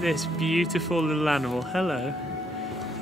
this beautiful little animal, hello,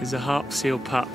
is a harp seal pup.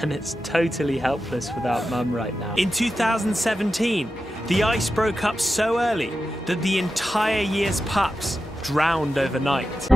And it's totally helpless without mum right now. In 2017, the ice broke up so early that the entire year's pups drowned overnight.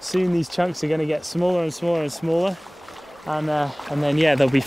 Soon these chunks are going to get smaller and smaller and smaller, and uh, and then yeah, they'll be